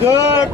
3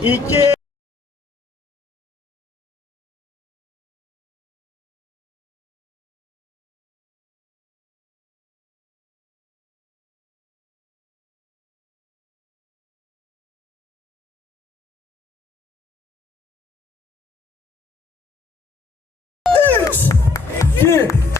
2 2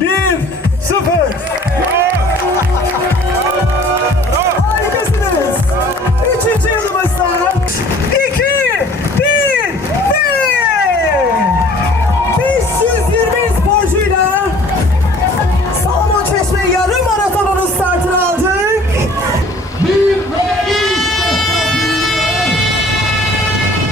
1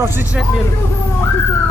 Fotoğrafçı için etmeyelim.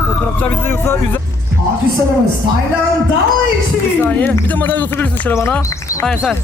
Fotoğrafçılar bizi yoksa üzer. Alkışlarımız Taylan Dağ Bir saniye. Bir de madalya oturabilirsin şöyle bana. Aynen sen.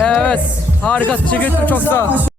Evet. Harika. Teşekkür ederim. Çok sağ ol.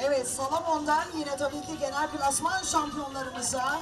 Evet, Salamon'dan yine tabii ki genel klasman şampiyonlarımıza.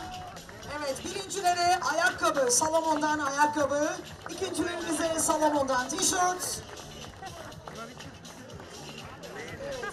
Evet birincilere ayakkabı, Salamon'dan ayakkabı. İkincilerimize Salamon'dan tişört.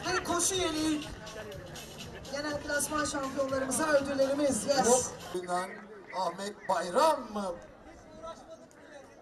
Ve koşu yeri genel klasman şampiyonlarımıza ödüllerimiz. Yes. Ahmet Bayram mı?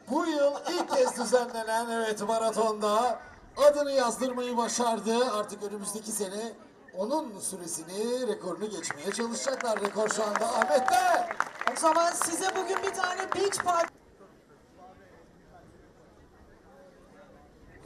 Bu yıl ilk kez düzenlenen evet maratonda adını yazdırmayı başardı. Artık önümüzdeki sene onun süresini, rekorunu geçmeye çalışacaklar. Rekor şu anda Ahmet'te. O zaman size bugün bir tane beach park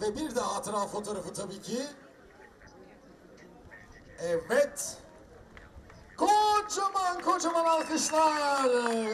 Ve bir de hatıra fotoğrafı tabii ki. Evet. Kocaman kocaman alkışlar.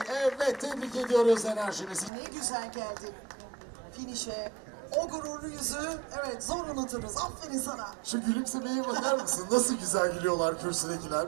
Evet tebrik ediyoruz enerjinizi. Ne güzel geldi finişe. O gururlu yüzü evet zor unuturuz. Aferin sana. Şu gülümsemeye bakar mısın? Nasıl güzel gülüyorlar kürsüdekiler.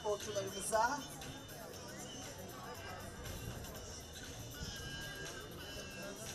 Sporcularımıza.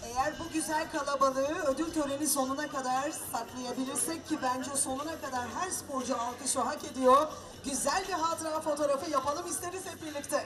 Eğer bu güzel kalabalığı ödül töreni sonuna kadar saklayabilirsek ki bence sonuna kadar her sporcu alkışı hak ediyor. Güzel bir hatıra fotoğrafı yapalım isteriz hep birlikte.